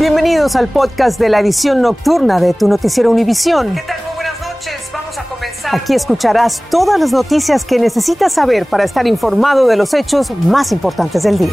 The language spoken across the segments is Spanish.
Bienvenidos al podcast de la edición nocturna de tu noticiero Univisión. ¿Qué tal? Muy buenas noches. Vamos a comenzar. Aquí escucharás todas las noticias que necesitas saber para estar informado de los hechos más importantes del día.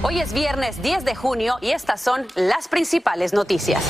Hoy es viernes 10 de junio y estas son las principales noticias.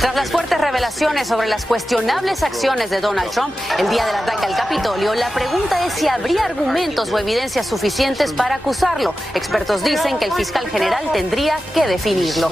Tras las fuertes revelaciones sobre las cuestionables acciones de Donald Trump el día del ataque al Capitolio, la pregunta es si habría argumentos o evidencias suficientes para acusarlo. Expertos dicen que el fiscal general tendría que definirlo.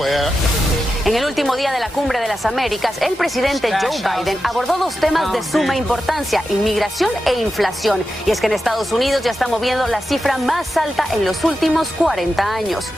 En el último día de la Cumbre de las Américas, el presidente Joe Biden abordó dos temas de suma importancia, inmigración e inflación. Y es que en Estados Unidos ya está moviendo la cifra más alta en los últimos 40 años.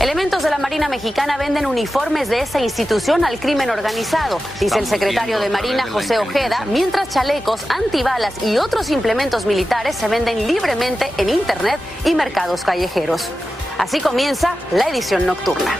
Elementos de la Marina Mexicana venden uniformes de esa institución al crimen organizado, dice el secretario de Marina José Ojeda, mientras chalecos, antibalas y otros implementos militares se venden libremente en Internet y mercados callejeros. Así comienza la edición nocturna.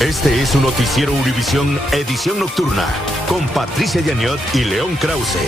Este es un noticiero Univisión Edición Nocturna con Patricia Yaniot y León Krause.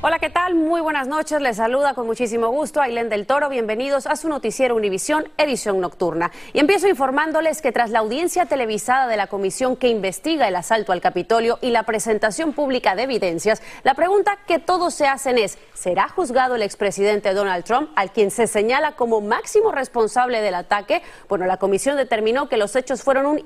Hola, ¿qué tal? Muy buenas noches. Les saluda con muchísimo gusto Ailén del Toro. Bienvenidos a su noticiero Univisión, edición nocturna. Y empiezo informándoles que tras la audiencia televisada de la comisión que investiga el asalto al Capitolio y la presentación pública de evidencias, la pregunta que todos se hacen es, ¿será juzgado el expresidente Donald Trump, al quien se señala como máximo responsable del ataque? Bueno, la comisión determinó que los hechos fueron un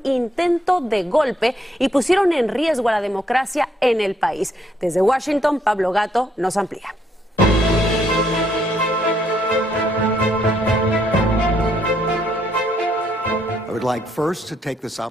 intento de golpe y pusieron en riesgo a la democracia en el país. Desde Washington, Pablo Gato nos amplía.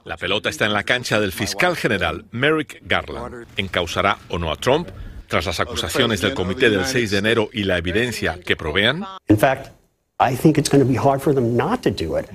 La pelota está en la cancha del fiscal general Merrick Garland. ¿Encausará o no a Trump tras las acusaciones del comité del 6 de enero y la evidencia que provean?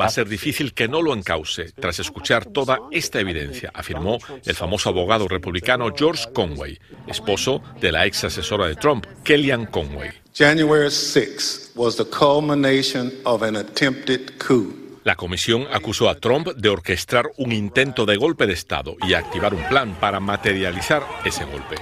Va a ser difícil que no lo encauce tras escuchar toda esta evidencia, afirmó el famoso abogado republicano George Conway, esposo de la ex asesora de Trump, Kellyanne Conway. January 6 was the culmination of an attempted coup. La comisión acusó a Trump de orquestar un intento de golpe de Estado y activar un plan para materializar ese golpe.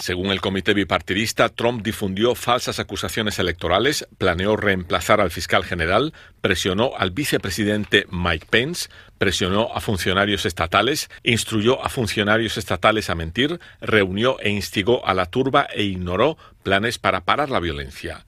Según el comité bipartidista, Trump difundió falsas acusaciones electorales, planeó reemplazar al fiscal general, presionó al vicepresidente Mike Pence, presionó a funcionarios estatales, instruyó a funcionarios estatales a mentir, reunió e instigó a la turba e ignoró planes para parar la violencia.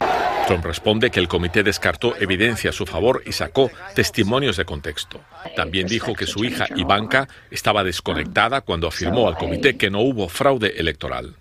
Trump responde que el comité descartó evidencia a su favor y sacó testimonios de contexto. También dijo que su hija Ivanka estaba desconectada cuando afirmó al comité que no hubo fraude electoral.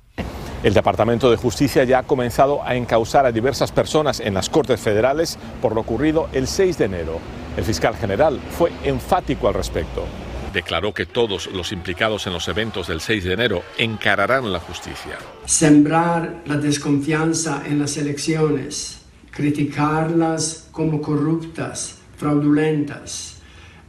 El Departamento de Justicia ya ha comenzado a encausar a diversas personas en las Cortes Federales por lo ocurrido el 6 de enero. El fiscal general fue enfático al respecto. Declaró que todos los implicados en los eventos del 6 de enero encararán la justicia. Sembrar la desconfianza en las elecciones, criticarlas como corruptas, fraudulentas,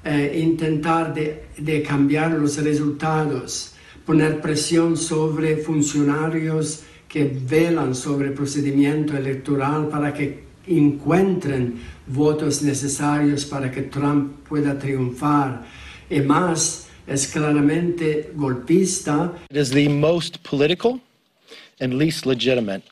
eh, intentar de, de cambiar los resultados poner presión sobre funcionarios que velan sobre el procedimiento electoral para que encuentren votos necesarios para que Trump pueda triunfar. Y más, es claramente golpista.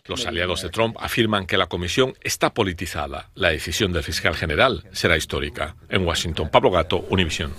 Los aliados de Trump afirman que la comisión está politizada. La decisión del fiscal general será histórica. En Washington, Pablo Gato, Univisión.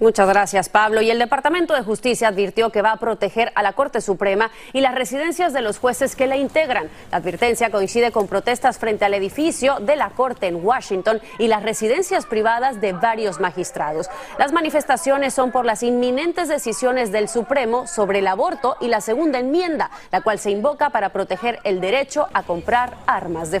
Muchas gracias, Pablo. Y el Departamento de Justicia advirtió que va a proteger a la Corte Suprema y las residencias de los jueces que la integran. La advertencia coincide con protestas frente al edificio de la Corte en Washington y las residencias privadas de varios magistrados. Las manifestaciones son por las inminentes decisiones del Supremo sobre el aborto y la segunda enmienda, la cual se invoca para proteger el derecho a comprar armas de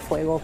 fuego.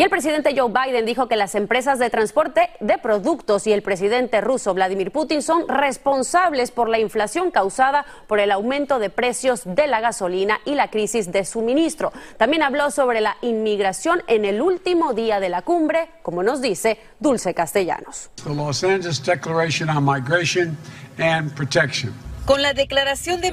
Y el presidente Joe Biden dijo que las empresas de transporte de productos y el presidente ruso Vladimir Putin son responsables por la inflación causada por el aumento de precios de la gasolina y la crisis de suministro. También habló sobre la inmigración en el último día de la cumbre, como nos dice Dulce Castellanos. The Los Angeles Declaration on Migration and Protection. Con la Declaración de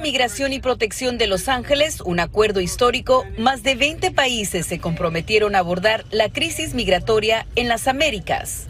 Migración y Protección de Los Ángeles, un acuerdo histórico, más de 20 países se comprometieron a abordar la crisis migratoria en las Américas.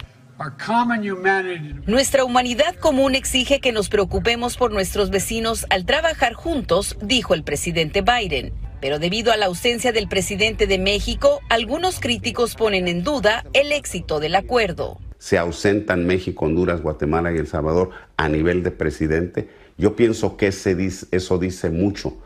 Nuestra humanidad común exige que nos preocupemos por nuestros vecinos al trabajar juntos, dijo el presidente Biden. Pero debido a la ausencia del presidente de México, algunos críticos ponen en duda el éxito del acuerdo. se ausentan México, Honduras, Guatemala y El Salvador a nivel de presidente, yo pienso que eso dice mucho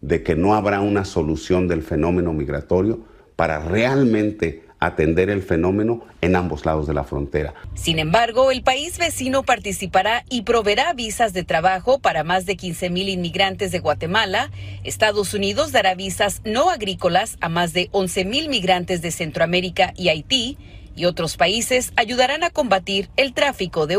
de que no habrá una solución del fenómeno migratorio para realmente atender el fenómeno en ambos lados de la frontera. Sin embargo, el país vecino participará y proveerá visas de trabajo para más de 15 mil inmigrantes de Guatemala. Estados Unidos dará visas no agrícolas a más de 11 mil migrantes de Centroamérica y Haití y otros países ayudarán a combatir el tráfico de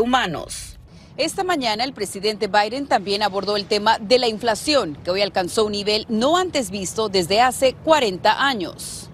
humanos. Esta mañana el presidente Biden también abordó el tema de la inflación, que hoy alcanzó un nivel no antes visto desde hace 40 años.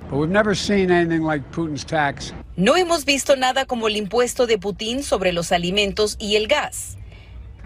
No hemos visto nada como el impuesto de Putin sobre los alimentos y el gas,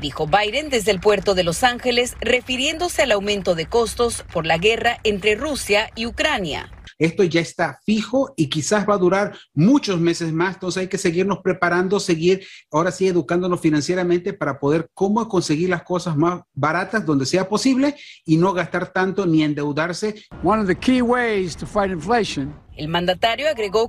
dijo Biden desde el puerto de Los Ángeles, refiriéndose al aumento de costos por la guerra entre Rusia y Ucrania. Esto ya está fijo y quizás va a durar muchos meses más, entonces hay que seguirnos preparando, seguir ahora sí educándonos financieramente para poder cómo conseguir las cosas más baratas donde sea posible y no gastar tanto ni endeudarse. One of the key ways to fight inflation el mandatario agregó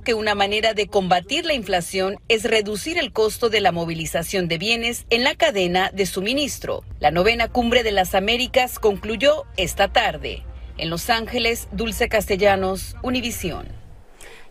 que una manera de combatir la inflación es reducir el costo de la movilización de bienes en la cadena de suministro. La novena cumbre de las Américas concluyó esta tarde. En Los Ángeles, Dulce Castellanos, Univisión.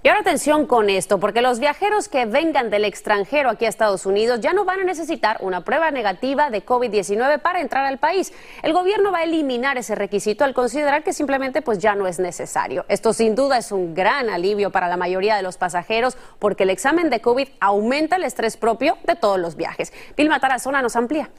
Y ahora atención con esto, porque los viajeros que vengan del extranjero aquí a Estados Unidos ya no van a necesitar una prueba negativa de COVID-19 para entrar al país. El gobierno va a eliminar ese requisito al considerar que simplemente pues ya no es necesario. Esto sin duda es un gran alivio para la mayoría de los pasajeros porque el examen de COVID aumenta el estrés propio de todos los viajes. Vilma Tarazona nos amplía.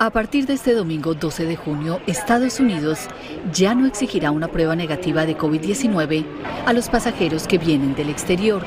A partir de este domingo 12 de junio, Estados Unidos ya no exigirá una prueba negativa de COVID-19 a los pasajeros que vienen del exterior.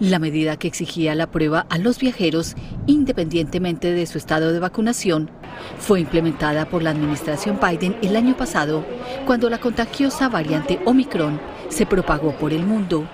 La medida que exigía la prueba a los viajeros, independientemente de su estado de vacunación, fue implementada por la administración Biden el año pasado, cuando la contagiosa variante Omicron se propagó por el mundo.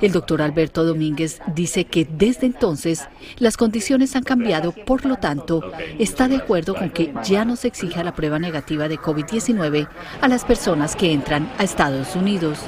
El doctor Alberto Domínguez dice que desde entonces las condiciones han cambiado, por lo tanto, está de acuerdo con que ya no se exija la prueba negativa de COVID-19 a las personas que entran a Estados Unidos.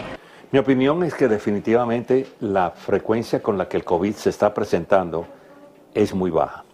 Mi opinión es que definitivamente la frecuencia con la que el COVID se está presentando es muy baja.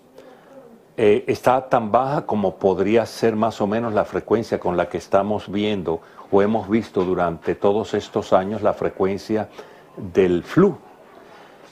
Eh, está tan baja como podría ser más o menos la frecuencia con la que estamos viendo o hemos visto durante todos estos años la frecuencia del flu.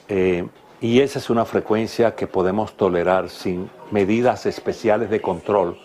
Eh, y esa es una frecuencia que podemos tolerar sin medidas especiales de control.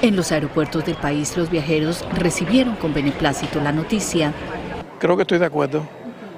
En los aeropuertos del país los viajeros recibieron con beneplácito la noticia. Creo que estoy de acuerdo.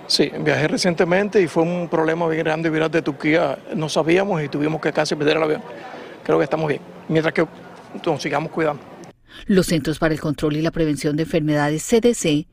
Sí, viajé recientemente y fue un problema bien grande virar de Turquía. No sabíamos y tuvimos que casi perder el avión. Creo que estamos bien, mientras que nos sigamos cuidando. Los Centros para el Control y la Prevención de Enfermedades CDC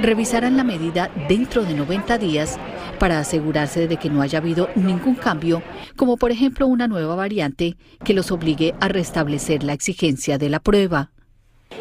revisarán la medida dentro de 90 días para asegurarse de que no haya habido ningún cambio, como por ejemplo una nueva variante que los obligue a restablecer la exigencia de la prueba.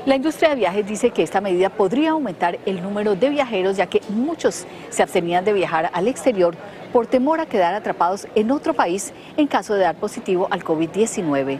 La industria de viajes dice que esta medida podría aumentar el número de viajeros, ya que muchos se abstenían de viajar al exterior por temor a quedar atrapados en otro país en caso de dar positivo al COVID-19.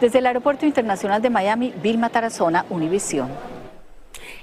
Desde el Aeropuerto Internacional de Miami, Vilma Tarazona, Univisión.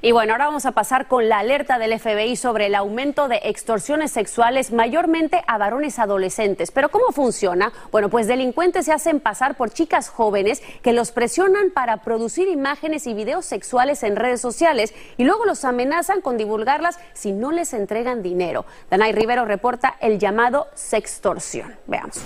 Y bueno, ahora vamos a pasar con la alerta del FBI sobre el aumento de extorsiones sexuales mayormente a varones adolescentes. Pero ¿cómo funciona? Bueno, pues delincuentes se hacen pasar por chicas jóvenes que los presionan para producir imágenes y videos sexuales en redes sociales y luego los amenazan con divulgarlas si no les entregan dinero. Danay Rivero reporta el llamado sextorsión. Veamos.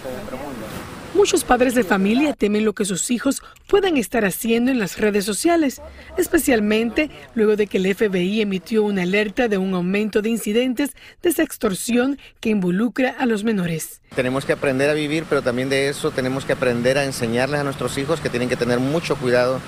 Muchos padres de familia temen lo que sus hijos puedan estar haciendo en las redes sociales, especialmente luego de que el FBI emitió una alerta de un aumento de incidentes de sextorsión que involucra a los menores. Tenemos que aprender a vivir, pero también de eso tenemos que aprender a enseñarles a nuestros hijos que tienen que tener mucho cuidado,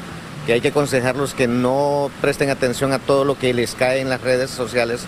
que hay que aconsejarlos que no presten atención a todo lo que les cae en las redes sociales.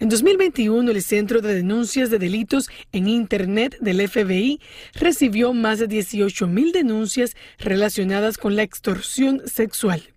En 2021, el Centro de Denuncias de Delitos en Internet del FBI recibió más de 18 mil denuncias relacionadas con la extorsión sexual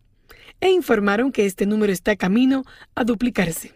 e informaron que este número está camino a duplicarse.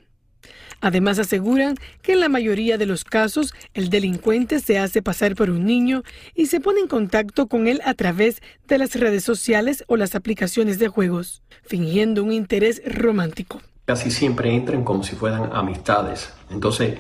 Además aseguran que en la mayoría de los casos el delincuente se hace pasar por un niño y se pone en contacto con él a través de las redes sociales o las aplicaciones de juegos, fingiendo un interés romántico casi siempre entran como si fueran amistades. Entonces,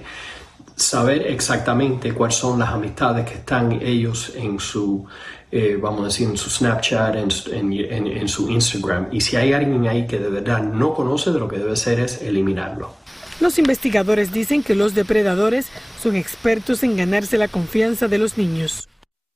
saber exactamente cuáles son las amistades que están ellos en su, eh, vamos a decir, en su Snapchat, en, su Instagram. Y si hay alguien ahí que de verdad no conoce, de lo que debe hacer es eliminarlo. Los investigadores dicen que los depredadores son expertos en ganarse la confianza de los niños.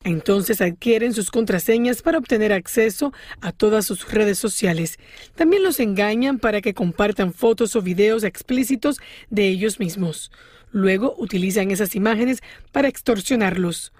Entonces adquieren sus contraseñas para obtener acceso a todas sus redes sociales. También los engañan para que compartan fotos o videos explícitos de ellos mismos. Luego utilizan esas imágenes para extorsionarlos.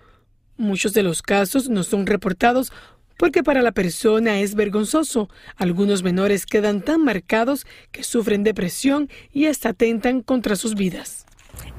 Muchos de los casos no son reportados porque para la persona es vergonzoso. Algunos menores quedan tan marcados que sufren depresión y hasta atentan contra sus vidas.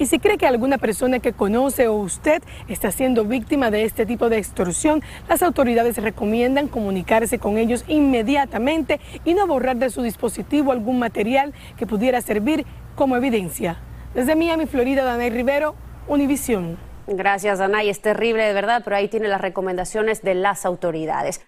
Y si cree que alguna persona que conoce o usted está siendo víctima de este tipo de extorsión, las autoridades recomiendan comunicarse con ellos inmediatamente y no borrar de su dispositivo algún material que pudiera servir como evidencia. Desde Miami, Florida, Danay Rivero, Univisión. Gracias, Danay. Es terrible de verdad, pero ahí tiene las recomendaciones de las autoridades.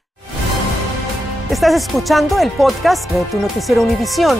Estás escuchando el podcast de tu noticiero Univisión.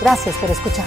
Gracias por escuchar.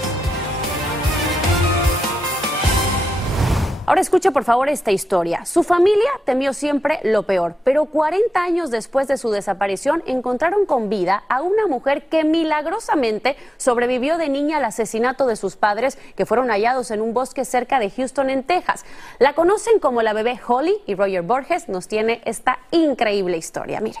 Ahora escuche por favor esta historia. Su familia temió siempre lo peor, pero 40 años después de su desaparición encontraron con vida a una mujer que milagrosamente sobrevivió de niña al asesinato de sus padres que fueron hallados en un bosque cerca de Houston, en Texas. La conocen como la bebé Holly y Roger Borges nos tiene esta increíble historia. Mire.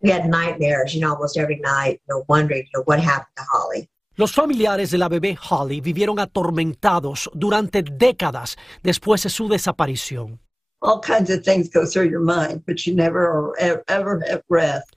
We had nightmares, you know, almost every night, wondering, you know, what happened to Holly. Los familiares de la bebé Holly vivieron atormentados durante décadas después de su desaparición. All kinds of things go through your mind, but you never ever have rest.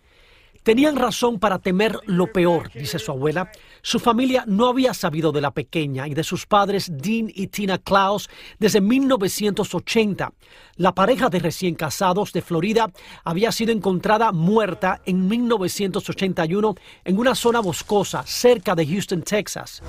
Tenían razón para temer lo peor, dice su abuela. Su familia no había sabido de la pequeña y de sus padres Dean y Tina Klaus desde 1980. La pareja de recién casados de Florida había sido encontrada muerta en 1981 en una zona boscosa cerca de Houston, Texas.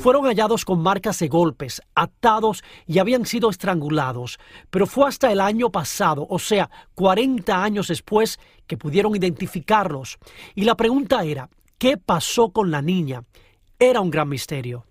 Fueron hallados con marcas de golpes, atados y habían sido estrangulados, pero fue hasta el año pasado, o sea, 40 años después, que pudieron identificarlos. Y la pregunta era, ¿qué pasó con la niña? Era un gran misterio.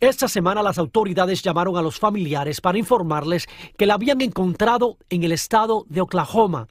Esta semana las autoridades llamaron a los familiares para informarles que la habían encontrado en el estado de Oklahoma.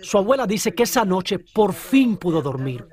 Su abuela dice que esa noche por fin pudo dormir.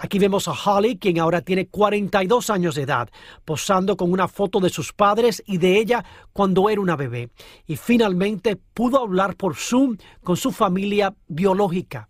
Aquí vemos a Holly, quien ahora tiene 42 años de edad, posando con una foto de sus padres y de ella cuando era una bebé. Y finalmente pudo hablar por Zoom con su familia biológica.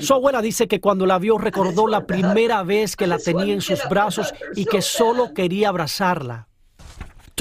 Su abuela dice que cuando la vio recordó la primera vez que la tenía en sus brazos y que solo quería abrazarla.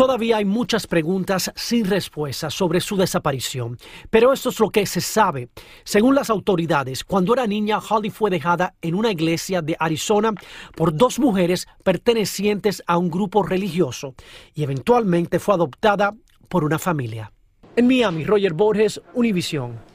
Todavía hay muchas preguntas sin respuesta sobre su desaparición, pero esto es lo que se sabe. Según las autoridades, cuando era niña, Holly fue dejada en una iglesia de Arizona por dos mujeres pertenecientes a un grupo religioso y eventualmente fue adoptada por una familia. En Miami, Roger Borges, Univision.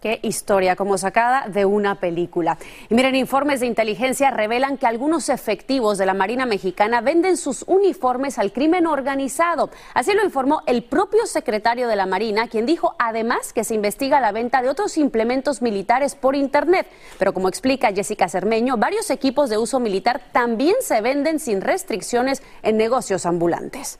Qué historia, como sacada de una película. Y miren, informes de inteligencia revelan que algunos efectivos de la Marina Mexicana venden sus uniformes al crimen organizado. Así lo informó el propio secretario de la Marina, quien dijo además que se investiga la venta de otros implementos militares por Internet. Pero como explica Jessica Cermeño, varios equipos de uso militar también se venden sin restricciones en negocios ambulantes.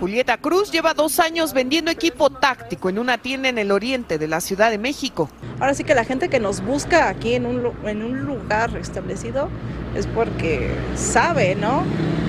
Julieta Cruz lleva dos años vendiendo equipo táctico en una tienda en el oriente de la Ciudad de México. Ahora sí que la gente que nos busca aquí en un, en un lugar establecido es porque sabe, ¿no?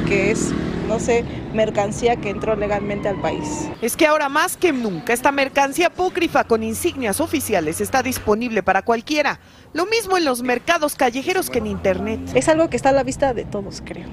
Que es, no sé, mercancía que entró legalmente al país. Es que ahora más que nunca esta mercancía apócrifa con insignias oficiales está disponible para cualquiera. Lo mismo en los mercados callejeros que en Internet. Es algo que está a la vista de todos, creo,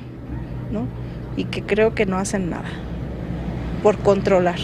¿no? Y que creo que no hacen nada por controlar,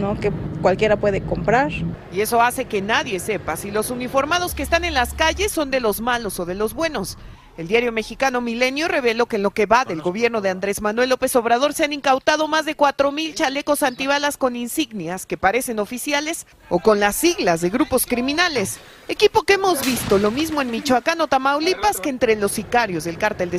¿no? Que cualquiera puede comprar. Y eso hace que nadie sepa si los uniformados que están en las calles son de los malos o de los buenos. El diario mexicano Milenio reveló que en lo que va del gobierno de Andrés Manuel López Obrador se han incautado más de cuatro mil chalecos antibalas con insignias que parecen oficiales o con las siglas de grupos criminales. Equipo que hemos visto lo mismo en Michoacán o Tamaulipas que entre los sicarios del cártel de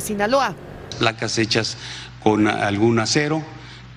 Sinaloa placas hechas con algún acero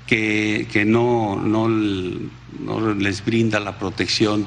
que, que no, no, no, les brinda la protección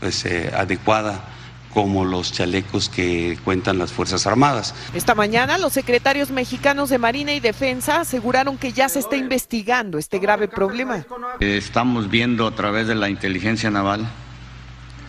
pues, eh, adecuada como los chalecos que cuentan las Fuerzas Armadas. Esta mañana los secretarios mexicanos de Marina y Defensa aseguraron que ya se está investigando este grave problema. Estamos viendo a través de la inteligencia naval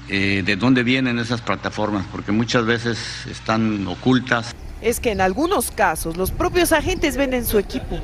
eh, de dónde vienen esas plataformas, porque muchas veces están ocultas. Es que en algunos casos los propios agentes venden su equipo.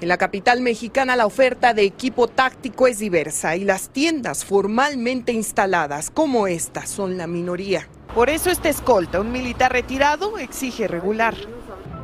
En la capital mexicana la oferta de equipo táctico es diversa y las tiendas formalmente instaladas como esta son la minoría. Por eso esta escolta, un militar retirado, exige regular.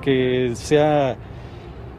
Que sea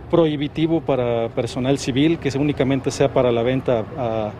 prohibitivo para personal civil, que únicamente sea para la venta a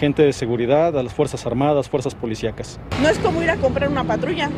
gente de seguridad, a las Fuerzas Armadas, Fuerzas Policíacas. No es como ir a comprar una patrulla.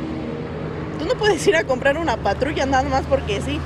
Tú no puedes ir a comprar una patrulla nada más porque sí.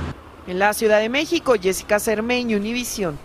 En la Ciudad de México, Jessica Cermeño, Univisión.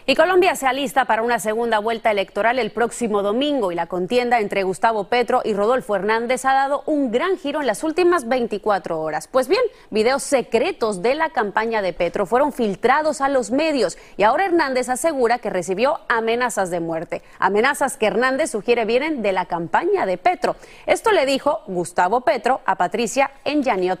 Y Colombia se alista para una segunda vuelta electoral el próximo domingo y la contienda entre Gustavo Petro y Rodolfo Hernández ha dado un gran giro en las últimas 24 horas. Pues bien, videos secretos de la campaña de Petro fueron filtrados a los medios y ahora Hernández asegura que recibió amenazas de muerte. Amenazas que Hernández sugiere vienen de la campaña de Petro. Esto le dijo Gustavo Petro a Patricia en Janiot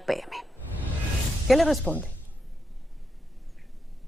PM. ¿Qué le responde?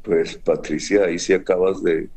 Pues Patricia, ahí sí acabas de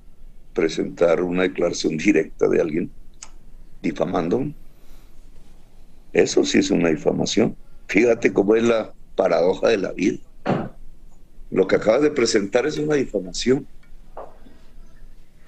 presentar una declaración directa de alguien difamando. Eso sí es una difamación. Fíjate cómo es la paradoja de la vida. Lo que acabas de presentar es una difamación.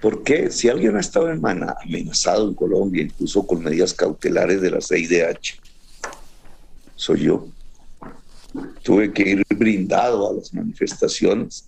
¿Por qué? Si alguien ha estado amenazado en Colombia, incluso con medidas cautelares de la CIDH, soy yo. Tuve que ir brindado a las manifestaciones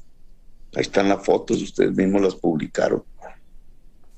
Ahí están las fotos, ustedes mismos las publicaron.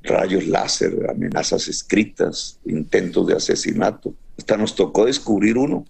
Rayos láser, amenazas escritas, intentos de asesinato. Hasta nos tocó descubrir uno,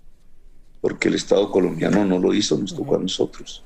porque el Estado colombiano no lo hizo, nos tocó a nosotros.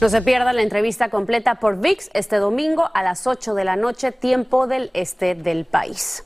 No se pierda la entrevista completa por VIX este domingo a las 8 de la noche, tiempo del este del país.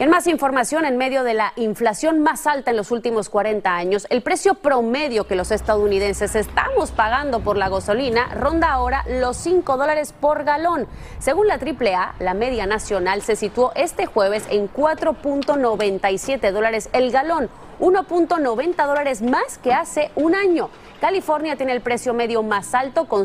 En más información, en medio de la inflación más alta en los últimos 40 años, el precio promedio que los estadounidenses estamos pagando por la gasolina ronda ahora los 5 dólares por galón. Según la AAA, la media nacional se situó este jueves en 4.97 dólares el galón, 1.90 dólares más que hace un año. California tiene el precio medio más alto con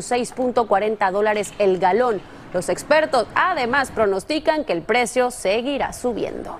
6.40 dólares el galón. Los expertos además pronostican que el precio seguirá subiendo.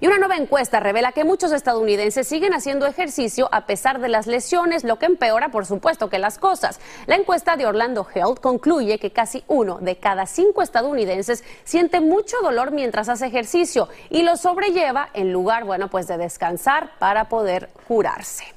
Y una nueva encuesta revela que muchos estadounidenses siguen haciendo ejercicio a pesar de las lesiones, lo que empeora, por supuesto, que las cosas. La encuesta de Orlando Health concluye que casi uno de cada cinco estadounidenses siente mucho dolor mientras hace ejercicio y lo sobrelleva en lugar, bueno, pues de descansar para poder curarse.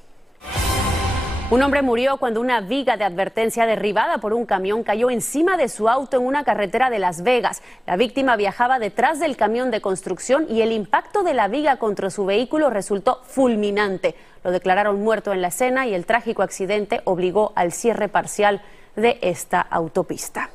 Un hombre murió cuando una viga de advertencia derribada por un camión cayó encima de su auto en una carretera de Las Vegas. La víctima viajaba detrás del camión de construcción y el impacto de la viga contra su vehículo resultó fulminante. Lo declararon muerto en la escena y el trágico accidente obligó al cierre parcial de esta autopista.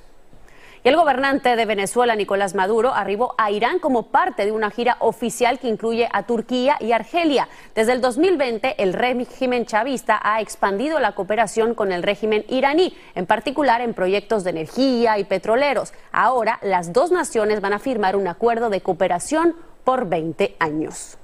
El gobernante de Venezuela, Nicolás Maduro, arribó a Irán como parte de una gira oficial que incluye a Turquía y Argelia. Desde el 2020, el régimen chavista ha expandido la cooperación con el régimen iraní, en particular en proyectos de energía y petroleros. Ahora, las dos naciones van a firmar un acuerdo de cooperación por 20 años.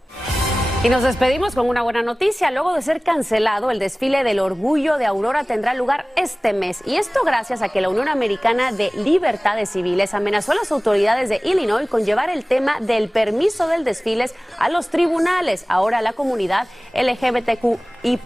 Y nos despedimos con una buena noticia. Luego de ser cancelado, el desfile del orgullo de Aurora tendrá lugar este mes. Y esto gracias a que la Unión Americana de Libertades Civiles amenazó a las autoridades de Illinois con llevar el tema del permiso del desfile a los tribunales. Ahora la comunidad LGBTQI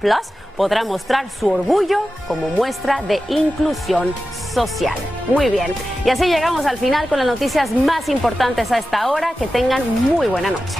podrá mostrar su orgullo como muestra de inclusión social. Muy bien. Y así llegamos al final con las noticias más importantes a esta hora. Que tengan muy buena noche.